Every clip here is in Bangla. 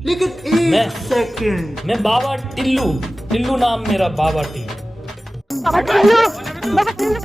लेकिन एक मैं- सेकंड मैं बाबा टिल्लू टिल्लू नाम मेरा बाबा टिल्लू বাবা টিল্লু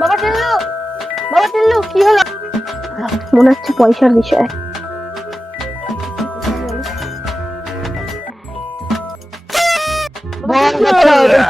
বাবা টিল্লু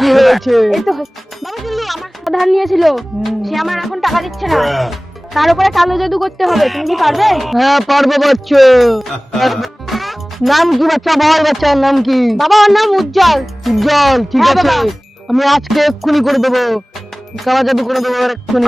কি হয়েছে? এই তো বাবা টিল্লু আমার ধার নিয়েছিল। সে আমার এখন টাকা দিচ্ছে না। তার উপরে কালো জাদু করতে হবে। তুমি কি পারবে? হ্যাঁ পারব বাচ্চা। নাম কি বাচ্চা? বল বাচ্চার নাম কি? বাবা ওর নাম উজ্জ্বল। উজ্জ্বল ঠিক হ্যাঁ, আছে। বাবা। আমি আজকে এক্ষুনি করে দেবো। কালা জাদু করে দেবো আর এক্ষুনি।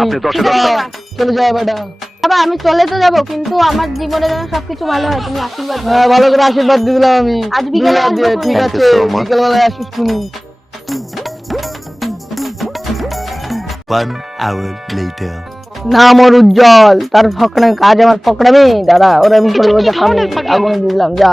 চলে যায় বেটা বাবা আমি চলে তো যাব কিন্তু আমার জীবনে যেন সবকিছু ভালো হয় তুমি আশীর্বাদ হ্যাঁ ভালো করে আশীর্বাদ দিয়ে দিলাম আমি। আজ বিকেলে আসব ঠিক আছে you so much. আসিস তুমি। One hour later. নাম ওর উজ্জ্বল তার ফকড়া কাজ আমার ফকড়ামি দাদা ওরা আমি করব যা আমি আগুন দিলাম যা।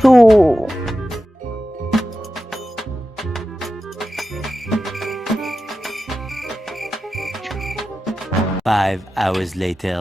শু। Five hours later.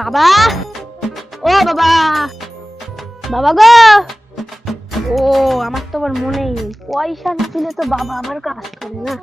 বাবা ও বাবা! বাবা গো! ও আমার তো আবার মনেই নেই। পয়সা না দিলে তো বাবা আবার কাজ করে না।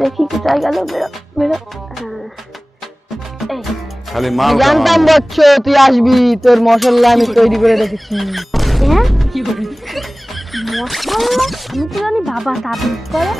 দেখি কোথায় গেল বেরো বেরো। হ্যাঁ। খালি মাল জানতাম বচ্চ তুই আসবি। তোর মশলা আমি তৈরি করে রেখেছি। হ্যাঁ? মশলা? আমি তো জানি বাবা তাবিজ করে।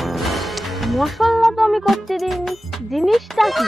মশলা তো আমি করতে দিইনি জিনিসটা কি?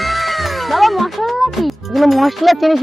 বাবা মশলা কি? এগুলো মশলা চিনিস